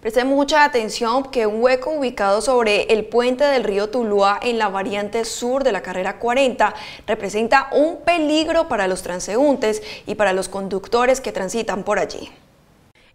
Preste mucha atención que un hueco ubicado sobre el puente del río Tuluá en la variante sur de la carrera 40 representa un peligro para los transeúntes y para los conductores que transitan por allí.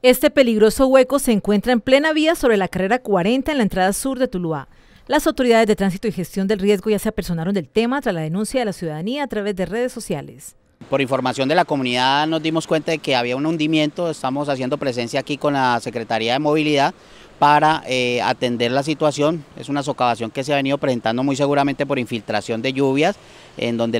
Este peligroso hueco se encuentra en plena vía sobre la carrera 40 en la entrada sur de Tuluá. Las autoridades de tránsito y gestión del riesgo ya se apersonaron del tema tras la denuncia de la ciudadanía a través de redes sociales. Por información de la comunidad nos dimos cuenta de que había un hundimiento, estamos haciendo presencia aquí con la Secretaría de Movilidad para eh, atender la situación. Es una socavación que se ha venido presentando muy seguramente por infiltración de lluvias, en donde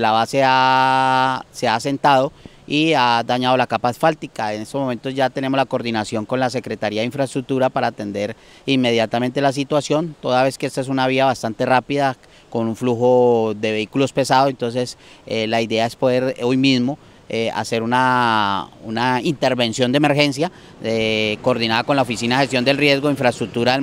la base se ha asentado y ha dañado la capa asfáltica. En estos momentos ya tenemos la coordinación con la Secretaría de Infraestructura para atender inmediatamente la situación, toda vez que esta es una vía bastante rápida con un flujo de vehículos pesados, entonces eh, la idea es poder hoy mismo eh, hacer una, una, intervención de emergencia eh, coordinada con la Oficina de Gestión del Riesgo, Infraestructura del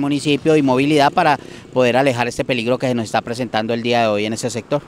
municipio y movilidad para poder alejar este peligro que se nos está presentando el día de hoy en ese sector.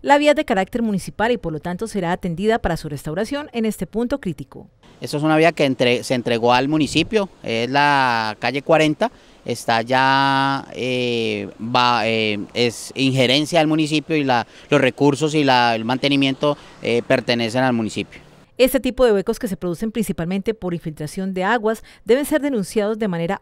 La vía es de carácter municipal y por lo tanto será atendida para su restauración en este punto crítico. Esta es una vía que se entregó al municipio, es la calle 40, está ya, eh, va, eh, es injerencia del municipio y la, los recursos y la, el mantenimiento eh, pertenecen al municipio. Este tipo de huecos que se producen principalmente por infiltración de aguas deben ser denunciados de manera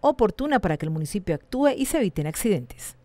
oportuna para que el municipio actúe y se eviten accidentes.